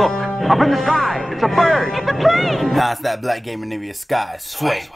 Look, up in the sky. It's a bird. It's a plane! Nah, it's that black game gamer Navia Sky. Sway.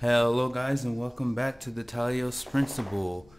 Hello guys and welcome back to the Talos Principle.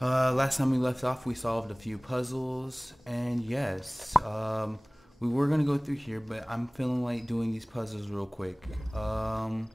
Uh, last time we left off we solved a few puzzles and yes, um, we were going to go through here but I'm feeling like doing these puzzles real quick. Um,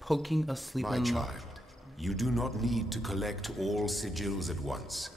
poking a My sleeping... child, you do not need to collect all sigils at once.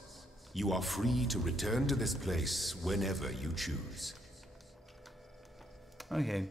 You are free to return to this place whenever you choose. Okay,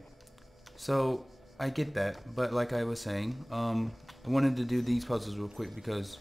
so I get that, but like I was saying, um, I wanted to do these puzzles real quick because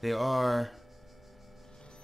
they are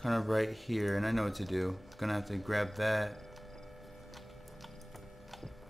kind of right here, and I know what to do. I'm Gonna have to grab that,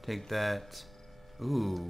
take that. Ooh,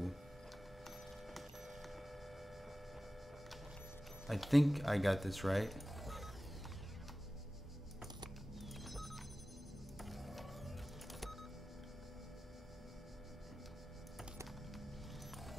I think I got this right.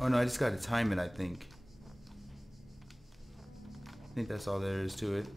Oh no, I just gotta time it, I think. I think that's all there is to it.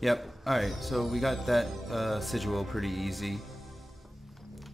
Yep, alright, so we got that uh, sigil pretty easy.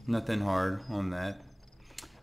Nothing hard on that.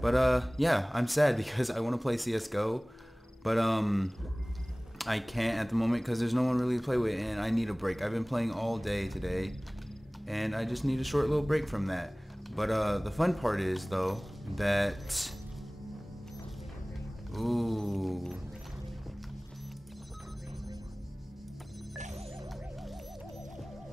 But uh, yeah, I'm sad because I want to play CSGO. But um, I can't at the moment because there's no one really to play with and I need a break. I've been playing all day today and I just need a short little break from that. But uh, the fun part is though that Ooh.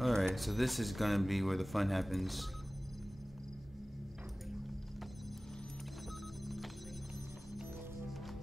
Alright, so this is gonna be where the fun happens.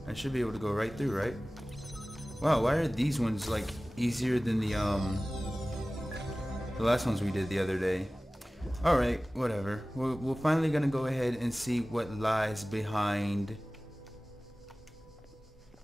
I should be able to go right through, right? Wow, why are these ones like easier than the um the last ones we did the other day? Alright, whatever. We're, we're finally gonna go ahead and see what lies behind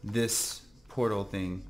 this portal thing.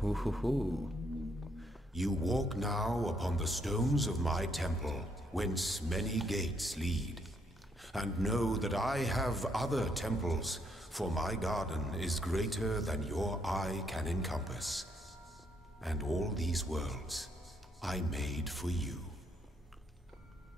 Hoo hoo hoo. You walk now upon the stones of my temple, whence many gates lead. And know that I have other temples, for my garden is greater than your eye can encompass. And all these worlds I made for you.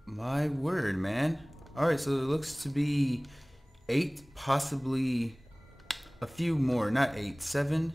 My word, man. Alright, so it looks to be eight, possibly a few more. Not eight, seven?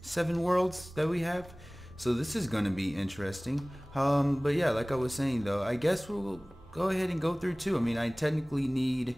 Seven worlds that we have. So this is going to be interesting. Um, but yeah, like I was saying though, I guess we'll go ahead and go through two. I mean, I technically need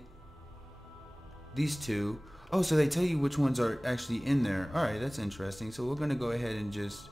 these two. Oh, so they tell you which ones are actually in there. Alright, that's interesting. So we're going to go ahead and just...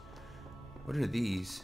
What are these?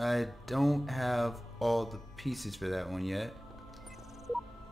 I don't have all the pieces for that one yet.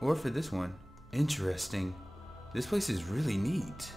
Or for this one. Interesting. This place is really neat.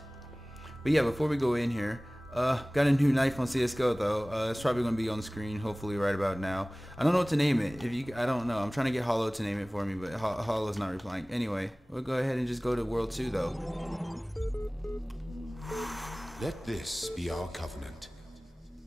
But yeah, before we go in here, uh, got a new knife on CSGO though. Uh, it's probably going to be on screen hopefully right about now. I don't know what to name it. If you, I don't know. I'm trying to get Hollow to name it for me, but Ho Hollow's not replying. Anyway, we'll go ahead and just go to World 2 though. Let this be our covenant.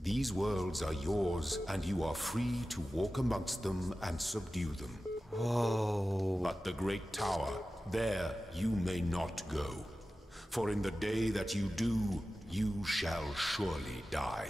These worlds are yours, and you are free to walk amongst them and subdue them. Whoa. But the great tower, there you may not go. For in the day that you do, you shall surely die.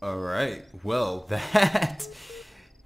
Alright, well that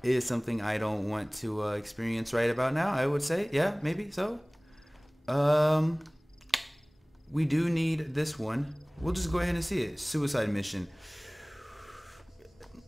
is something I don't want to uh, experience right about now, I would say. Yeah, maybe so. Um, we do need this one. We'll just go ahead and see it. Suicide mission.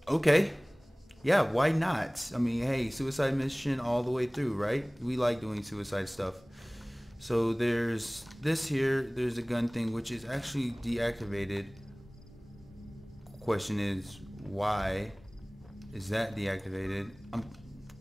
Okay. Yeah, why not? I mean, hey, suicide mission all the way through, right? We like doing suicide stuff. So there's this here. There's a gun thing, which is actually deactivated. Question is, why is that deactivated? I'm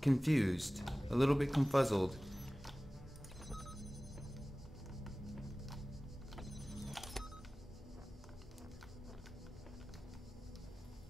confused. A little bit confuzzled.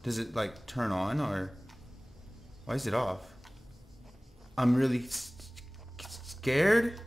Does it like turn on or why is it off? I'm really scared.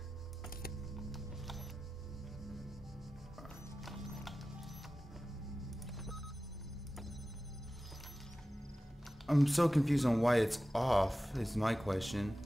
I'm so confused on why it's off is my question.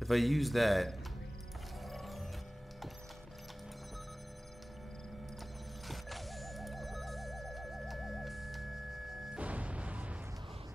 If I use that,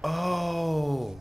Oh,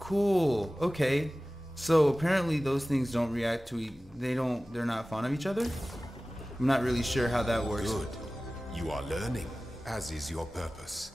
cool. Okay. So apparently those things don't react to e- they don't they're not fond of each other. I'm not really sure how that works. Good. You are learning, as is your purpose.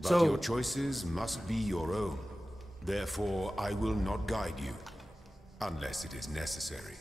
But So- your choices must be your own. Therefore, I will not guide you, unless it is necessary.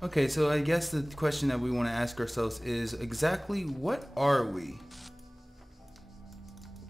Okay, so I guess the question that we want to ask ourselves is exactly what are we?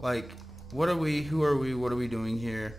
Like, what are we? Who are we? What are we doing here?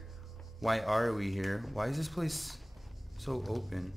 Why are we here? Why is this place so open?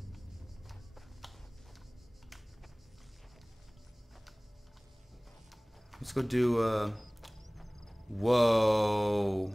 Let's go do, uh... Whoa.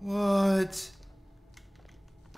What?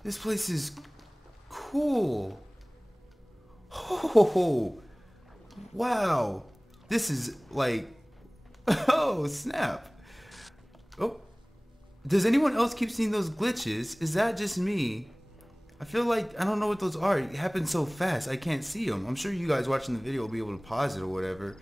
This place is cool. Oh, wow. This is like, oh, snap. Oh, does anyone else keep seeing those glitches? Is that just me? I feel like, I don't know what those are. It happens so fast. I can't see them. I'm sure you guys watching the video will be able to pause it or whatever.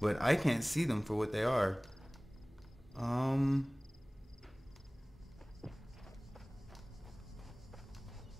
But I can't see them for what they are. Um...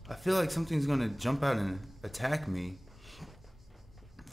I feel like something's gonna jump out and attack me.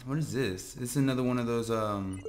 What is this? This is another one of those, um...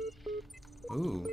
Ooh.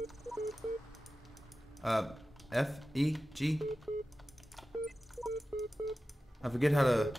Uh, F, E, G? I forget how to...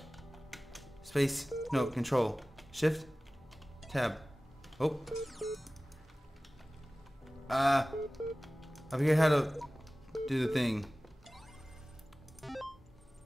Space, no, control. Shift, tab. Oh. Ah. I forget how to do the thing.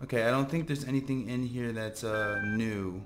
Okay, I don't think there's anything in here that's uh, new.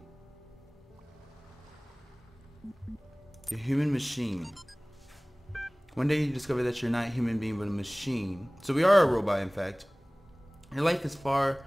The human machine. One day you discover that you're not a human being but a machine. So we are a robot in fact. Your life is far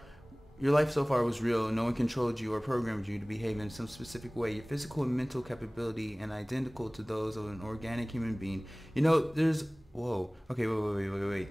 your life so far was real. No one controlled you or programmed you to behave in some specific way. Your physical and mental capability and identical to those of an organic human being. You know, there's whoa. Okay, wait, wait, wait, wait, wait.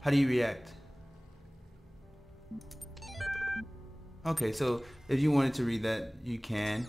How do you react? Okay, so if you wanted to read that, you can.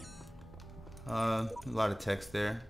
Uh, a lot of text there.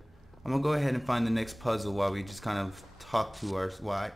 I'm gonna go ahead and find the next puzzle while we just kind of talk to our why.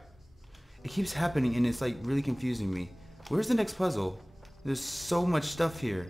It keeps happening and it's like really confusing me. Where's the next puzzle? There's so much stuff here.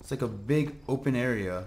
It's like a big open area.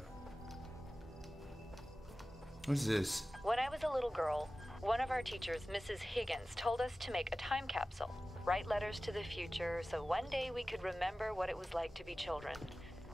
What's this? When I was a little girl, one of our teachers, Mrs. Higgins, told us to make a time capsule, write letters to the future, so one day we could remember what it was like to be children.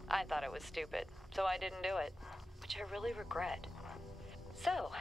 I thought it was stupid, so I didn't do it, which I really regret. So,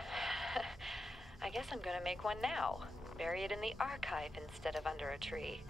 I guess I'm gonna make one now. Bury it in the archive instead of under a tree.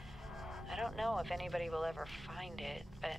I don't know if anybody will ever find it, but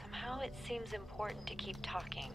somehow it seems important to keep talking,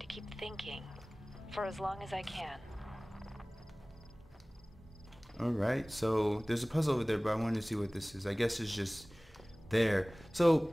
to keep thinking, for as long as I can. Alright, so there's a puzzle over there, but I wanted to see what this is. I guess it's just there. So,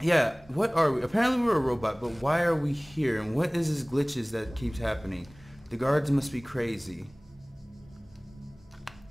yeah, what are we? Apparently we're a robot, but why are we here? And what is this glitches that keeps happening? The guards must be crazy.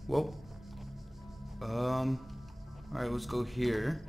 Whoa. Um, alright, let's go here.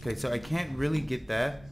Okay, so I can't really get that.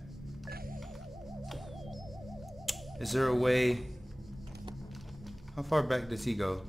Is there a way... How far back does he go?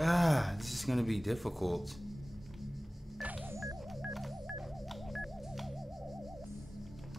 Ah, this is gonna be difficult.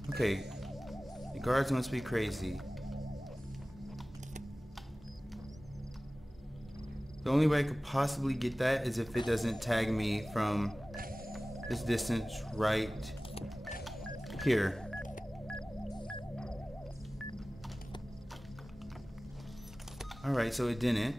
Okay. The guards must be crazy. The only way I could possibly get that is if it doesn't tag me from this distance right here. Alright, so it didn't.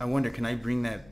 I wonder, can I bring that...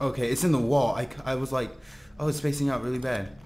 Okay, it's in the wall. I, I was like, oh, it's spacing out really bad.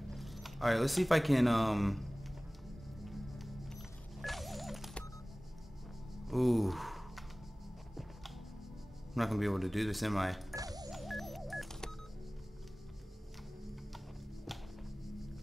Alright, let's see if I can, um... Ooh. I'm not gonna be able to do this, am I?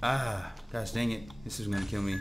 Ah, gosh dang it. This is gonna kill me.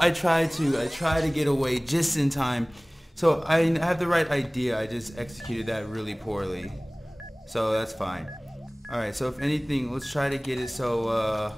I tried to. I tried to get away just in time. So I have the right idea. I just executed that really poorly. So that's fine. Alright, so if anything, let's try to get it so, uh...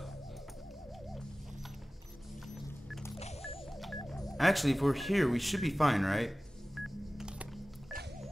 Actually, if we're here, we should be fine, right?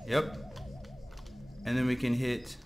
Yep. And then we can hit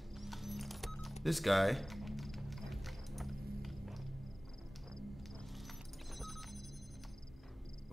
this guy.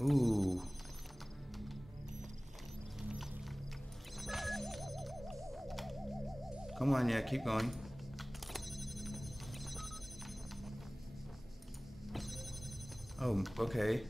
Ooh. Come on, yeah, keep going. Oh, okay.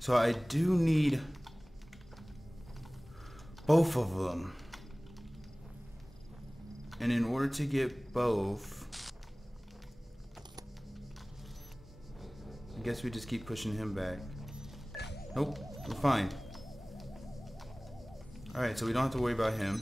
So I do need both of them. And in order to get both, I guess we just keep pushing him back. Nope, we're fine. Alright, so we don't have to worry about him.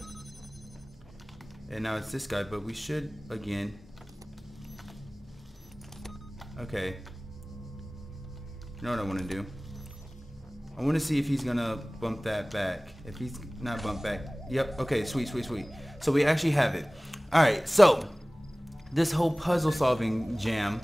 And now it's this guy, but we should, again... Okay. You know what I want to do? I want to see if he's going to bump that back. If he's not bump back. Yep, okay, sweet, sweet, sweet. So we actually have it. Alright, so... This whole puzzle solving jam...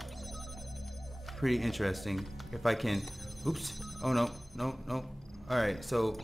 Pretty interesting. If I can... Oops. Oh, no. No, no. Alright, so...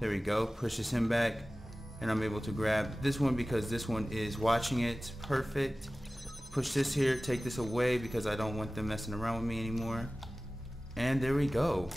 There we go. Pushes him back. And I'm able to grab this one because this one is watching it. Perfect. Push this here. Take this away because I don't want them messing around with me anymore. And there we go.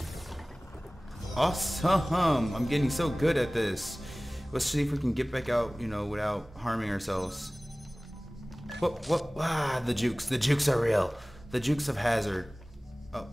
Awesome. I'm getting so good at this. Let's see if we can get back out, you know, without harming ourselves. What, what, ah, the jukes. The jukes are real. The jukes of hazard. Oh.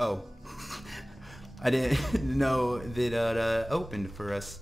Oh. I didn't know that uh, opened for us.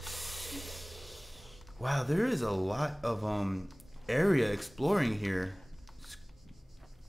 Wow, there is a lot of um area exploring here. It's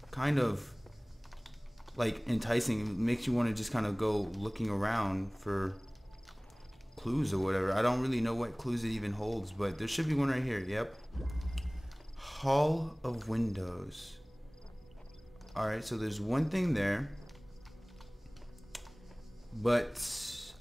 kind of like enticing. It makes you want to just kind of go looking around for clues or whatever. I don't really know what clues it even holds, but there should be one right here. Yep. Hall of Windows. Alright, so there's one thing there. But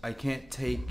I can't take...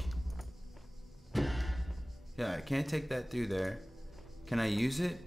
Yeah, I can't take that through there. Can I use it?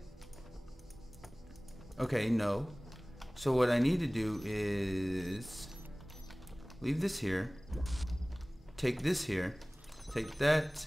Okay, no. So what I need to do is... Leave this here. Take this here. Take that.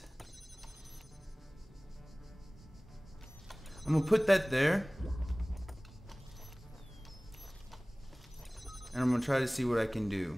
I'm to put that there. And I'm to try to see what I can do.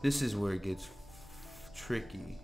This is where it gets tricky.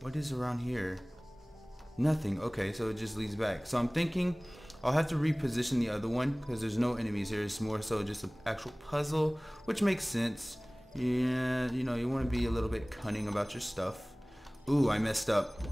What is around here? Nothing. Okay, so it just leads back. So I'm thinking I'll have to reposition the other one because there's no enemies here. It's more so just an actual puzzle, which makes sense. Yeah, you know, you want to be a little bit cunning about your stuff. Ooh, I messed up.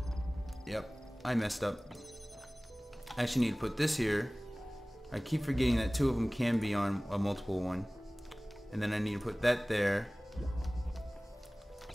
Yep, I messed up. I actually need to put this here. I keep forgetting that two of them can be on a multiple one. And then I need to put that there.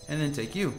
And then take you.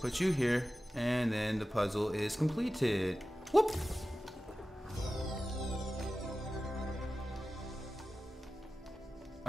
Put you here. And then the puzzle is completed. Whoop!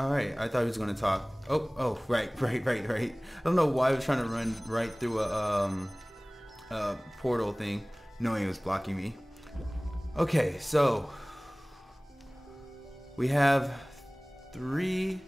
Alright, I thought he was gonna talk. Oh, oh, right, right, right, right. I don't know why I was trying to run right through a, um, a portal thing, knowing it was blocking me. Okay, so we have three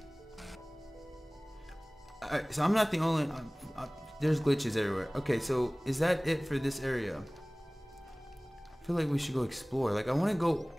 so I'm not the only. Uh, uh, there's glitches everywhere. Okay, so is that it for this area? I feel like we should go explore. Like I want to go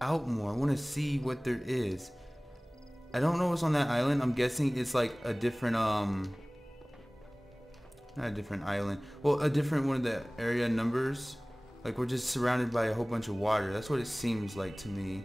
out more. I want to see what there is. I don't know what's on that island. I'm guessing it's like a different um. Not a different island. Well, a different one of the area numbers. Like we're just surrounded by a whole bunch of water. That's what it seems like to me.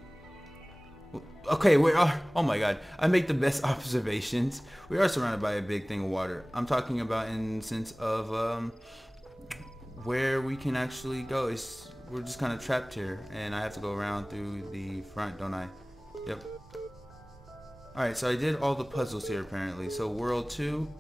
Okay, we are. Oh my God, I make the best observations. We are surrounded by a big thing of water. I'm talking about in sense of um, where we can actually go. It's we're just kind of trapped here, and I have to go around through the front, don't I? Yep. All right, so I did all the puzzles here apparently. So world two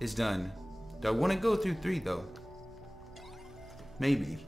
is done. Do I want to go through three though? Maybe.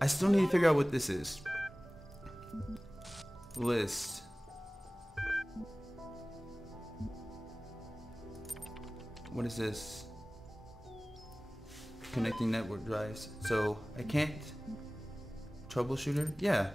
I still need to figure out what this is. List. What is this? Connecting network drives. So I can't troubleshooter? Yeah.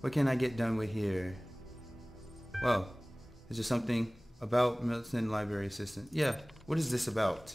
What can I get done with here? Well, is there something about Milton Library Assistant? Yeah. What is this about?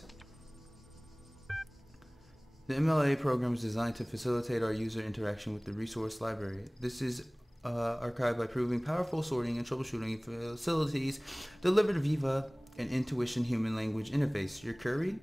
The MLA program is designed to facilitate our user interaction with the resource library. This is uh, archived by proving powerful sorting and troubleshooting facilities delivered via an intuition human language interface. Your query?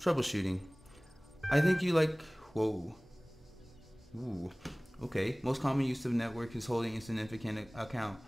Troubleshooting. I think you like... Whoa. Ooh. Okay. Most common use of network is holding a significant account.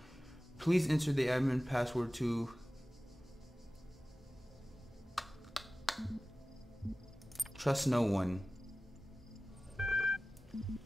Please enter the admin password to Trust no one.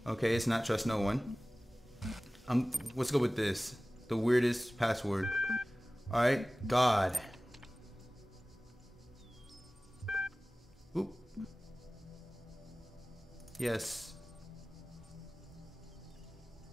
Okay, it's not trust no one. Um, let's go with this. The weirdest password. Alright, God. Oop. Yes.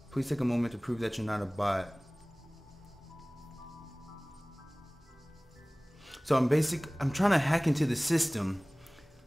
Please take a moment to prove that you're not a bot. So I'm basic, I'm trying to hack into the system,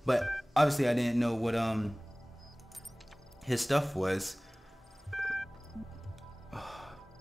but obviously I didn't know what um his stuff was.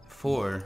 For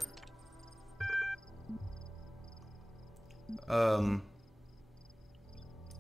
um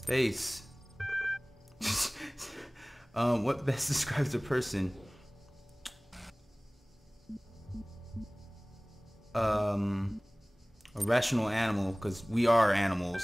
face. um, what best describes a person? Um, a rational animal, because we are animals.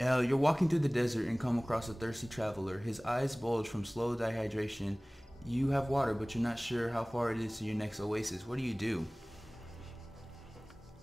Uh, you're walking through the desert and come across a thirsty traveler. His eyes bulge from slow dehydration. You have water, but you're not sure how far it is to your next oasis. What do you do?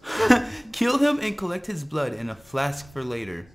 Kill him and collect his blood in a flask for later.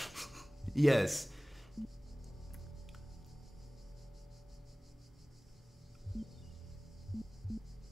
yes.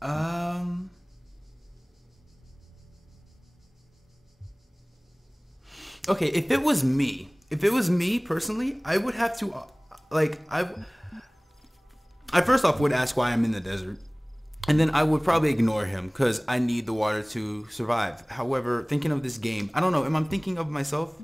Um... okay, if it was me, if it was me personally, I would have to, like, I, I first off would ask why I'm in the desert. And then I would probably ignore him because I need the water to survive. However, thinking of this game, I don't know, am I thinking of myself?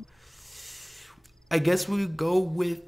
I guess we go with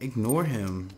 ignore him.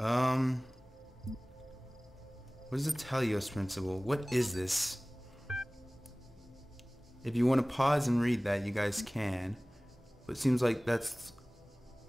Um, what is the Talos principle? What is this? If you want to pause and read that, you guys can. But it seems like that's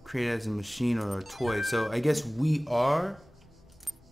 created as a machine or a toy. So I guess we are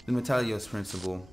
the Metalios principle.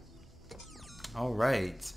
Alright.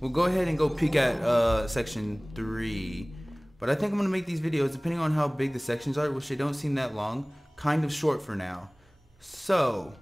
We'll go ahead and go peek at uh, section 3. But I think I'm going to make these videos, depending on how big the sections are, which they don't seem that long, kind of short for now. So,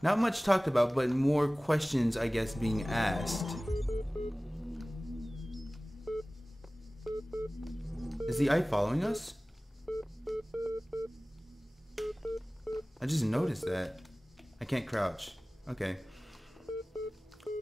not much talked about, but more questions, I guess, being asked. Is the eye following us? I just noticed that. I can't crouch. Okay.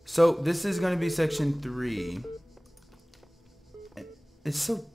So, this is going to be section 3. It's so...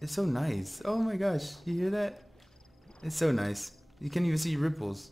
It's so nice. Oh my gosh. You hear that? It's so nice. You can't even see ripples.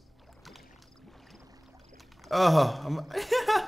Oh, I'm, I'm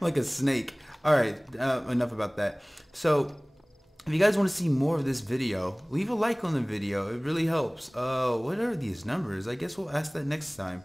like a snake. Alright, uh, enough about that. So, if you guys want to see more of this video, leave a like on the video. It really helps. Uh, what are these numbers? I guess we'll ask that next time.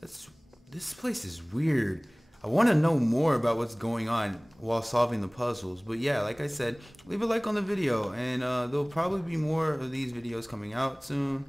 That's This place is weird. I want to know more about what's going on while solving the puzzles. But yeah, like I said, leave a like on the video. And uh, there'll probably be more of these videos coming out soon.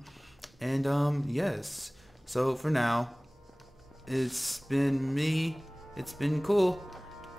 And um, yes. So for now, it's been me. It's been cool.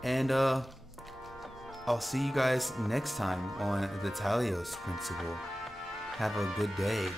And uh, I'll see you guys next time on the Talos Principle. Have a good day.